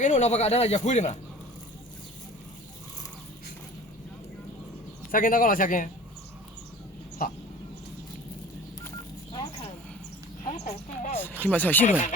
ကင်းတို့နောက်ဘက်ကအတန်းကရခွေးတယ်မလားဆက်ကင်းတော့ကောင်းလားဆက်ကင်းဟာဒီမှာဆက်ရှင်းတယ်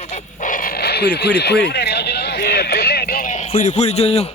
ခွေးတွေခွေးတွေခွေးတွေခွေးတွေခွေးတွေကျွန်းကျွန်း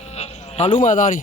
ဟာလုံးမသားတွေ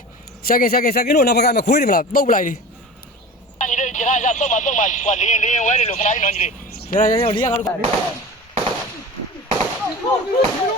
ဆက်ကင်းဆက်ကင်းဆက်ကင်းတို့နောက်ဘက်ကမခွေးတယ်မလားတုတ်ပလိုက်လေညီလေးကျွန်တော်ရတော့မတော့မှာကွာလင်းလင်းဝဲနေလို့ခဏလေးနော်ညီလေးရရရရလေးရခါတော့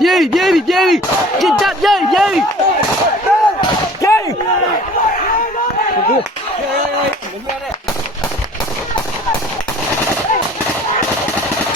ပြေးပြေးပြေးပြေးကြစ်ကြပြေးပြေးပြေး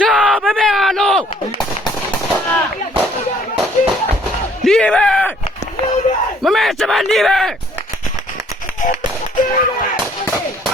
จ้าဘယ်ဘယ်အားလုံးဒီပဲမမဲစမဒီပဲ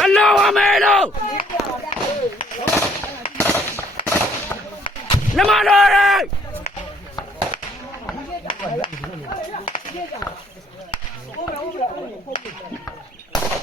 အလောအမဲလို့နမတော်ရဲ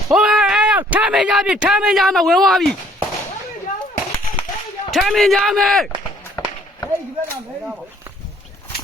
ဟိုအဲရောက်ထမ်းမင်းကြပြီထမ်းမင်းကြမှာဝင်သွားပြီထမ်းမင်းကြမယ်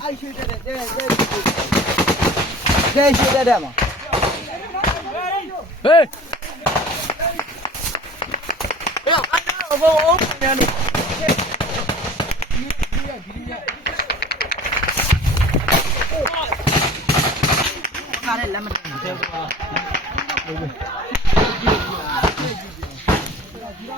အဲ့ရွှေတက်တဲ့တဲ့တဲ့တဲ့ရွှေတက်တဲ့မှာဟေးမရောက်နဲ့နောက်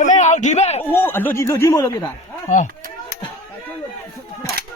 ကမင်းအောင်ဒီဘက်ဟိုအလွတ်ကြီးလွတ်ကြီးမို့လို့ပြတာဟာ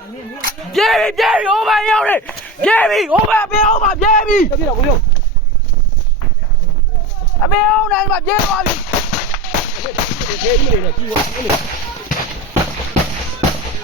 ပြေးပြီပြေးပြီဟိုဘက်ရောက်နေပြေးပြီဟိုဘက်ပြေးဟိုဘက်ပြေးပြီပြတော့ကိုရုပ်အမေအောင်နိုင်မှာပြေးသွားပြီ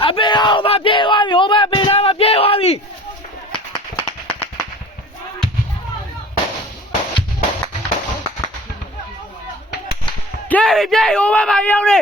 အမေအောင်မှာပြေးသွားပြီဟိုဘက်ပြေးလာမှာပြေးသွားပြီပြေးပြီပြေးဟိုဘက်မှာရောက်နေ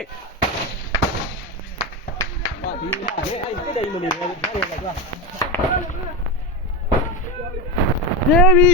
ပြေးပြီ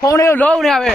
ဖုန်းလေးကိုလုံးနေရပဲ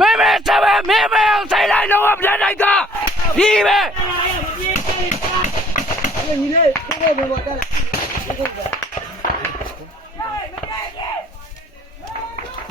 မဲမဲစပဲမဲမဲအောင်ဆိုင်လိုက်တော့မပြတ်နိုင်ကဒီပဲညီလေးကိုကိုဘယ်မှာတက်လာ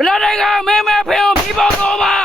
ဘလနိုင်ကမဲမဲဖေအောင်ပြီးပေါ်တော့ပါ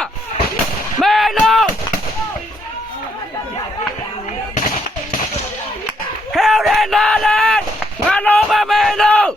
မဲလုံးဟဲ့ရဲလာလာငါလုံးမမဲလုံး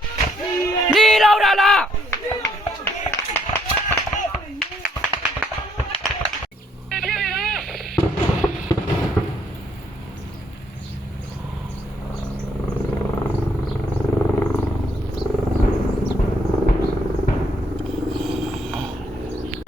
ဒီတော့လား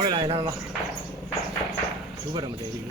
ဟုတ်လားလာလာလူဘက်တော့မတည်ဘူး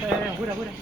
အဲဝေးတာဝေးတာ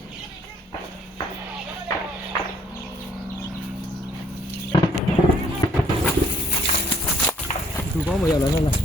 သူကောင်း မရလားလား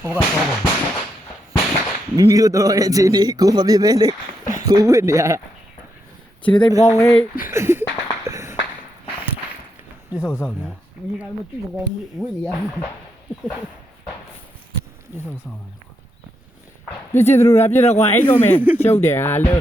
ဟိုကတော့မိမိတို့တော့ရဲ့ချင်းလေးကိုမပြမဲနဲ့ကိုဝစ်နေရတာချင်းနေသိကောင်းဝေးပြဆောဆောနော်မိကမတိမကောင်းဝစ်နေရပြဆောဆောပြချင်တယ်လို့လားပြတော့ကွာအဲ့တော့မယ်ရှုပ်တယ်ဟာလို့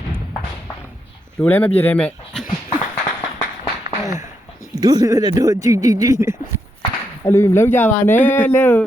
လူလည်းမပြတဲ့မဲ့ဒူးရတဲ့ဒူးကြည့်ကြည့်ကြည့်နေ အဲ့လိုမလုပ်ကြပါနဲ့လို့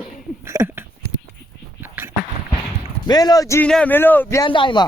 မင်းတို့ကြည်နေမင်းတို့ပြန်တိုင်းမှာ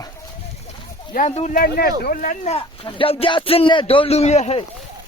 ရန်သူလက်နဲ့ဒိုလက်နဲ့ယောက်ျားစစ်နဲ့ဒိုလူရဲ့ဟဲ့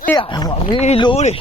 အေးဟောမေးလို့လေ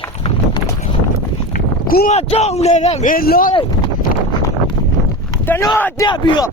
ကူမကြောက်နေနဲ့မေးလို့လေတနောတက်ပြီးတော့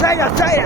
ဆိုင်ရဆိုင်ရ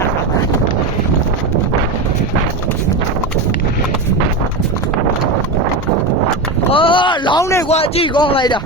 အာလောင်းနေကွာကြည့်ကောင်းလိုက်တာ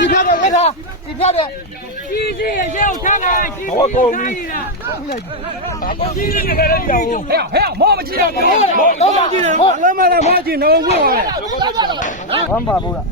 ဒီပြတဲ့ဝက်သားဒီပြတဲ့ကြီးကြီးရဲ့ရုပ်ထားလာတယ်ကြီးကြီးထားနေတာဟဲ့မောမကြည့်တော့မောမောမကြည့်တယ်ဟောလမ်းမလာမောကြည့်တော့ဝင်သွားတယ်ဝမ်းပါဘူးလား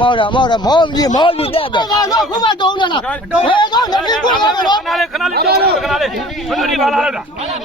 မောက်တာမောက်တာမောက်ကြီးမောက်ကြီးတက်တယ်ကတော့ခုမှတုံးနေတာတော့ဟဲ့တော့လက်ပြပွင့်သွားမယ်နော်ခဏလေးခဏလေးကြောက်ခဏလေးဘယ်လိုဒီပါလာလောက်တာကာ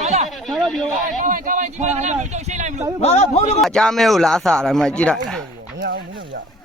ဝိုင်ကာဝိုင်ကြီးမလာလို့တုတ်ရှိလိုက်မလို့ဘာလို့ဖုန်းတော့အကြမ်းမဲကိုလားစားတယ်မကြည့်လိုက်မင်းတို့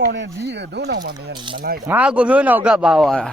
ကောင်နဲ့ပြီးတယ်ဒုံးအောင်မှမရမလိုက်တာငါကိုဖြိုးနောက်ကပ်ပါသွားတာ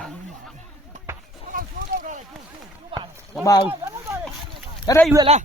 မပါဘူးအဲ့ဒါယူရလား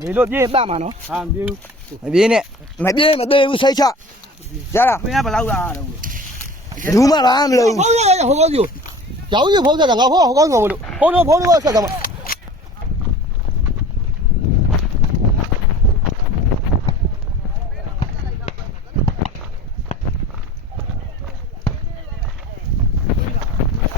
နေလို့ပြေးတတ်မှာနော်ဟာမပြေဘူးမပြေးနဲ့မပြေးမသေးဘူးစိတ်ချရလားမင်းကဘယ်လောက်လားတော့ဘူးမလားမလို့ဖုန်းရရဟောကောင်းစီရောင်းရဖုန်းဆက်တာငါဖုန်းဟောကောင်းကောင်မလို့ဖုန်းတော့ဖုန်းတော့ဆက်တာမ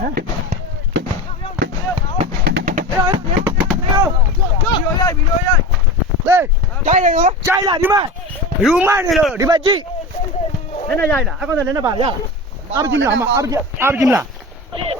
ကြိုက်တယ်နော်ကြိုက်လားဒီမှာယူမနေလို့ဒီမှာကြည့်လည်းနဲ့ရိုက်လားအကောင်လည်းနဲ့ပါရလားအာပကြီးမလားအမအာပကြီးအာပကြီးမလား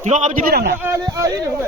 ဒီကောင်အာပကြီးပြစ်တာမလားအာလေအာလေးနေဟုတ်ပဲ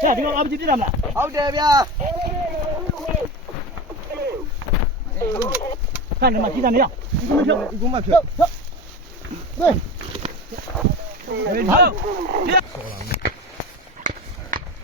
ဆရာဒီကောင်အာပကြီးပြစ်တာမလားဟုတ်တယ်ဗျာခဏမှကြည့်တာနေရဒီကောင်မဖြုတ်ဒီကော င်မဖြုတ်ဖြုတ်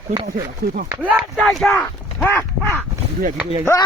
ဟေးဒီကောင်ချက်လားဒီကောင်လက်တိုက်ကဟာဟာဒီရဒီရဟာ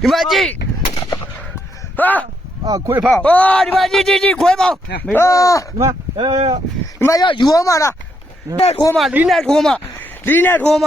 ဒီမှာကြည့်ဟာအာခွေဖောက်ဟာဒီမှာကြည့်ကြည့်ကြည့်ခွဲပေါင်းဟာဒီမှာအဲဒီမှာရယူအောင်မလားနဲ့ထိုးမလီနဲ့ထိုးမလီနဲ့ထိုးမ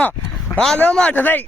ဘာလုံးမတစ်စိတ်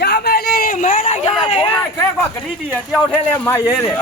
ဂျာမဲလေးတွေမဲလိုက်ကြတယ် ခဲကွာဂတိတီရတယောက်ထဲလဲမရဲတယ်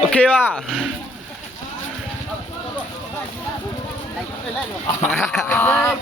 โอเคပါ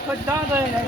ခွတ်သားတယ်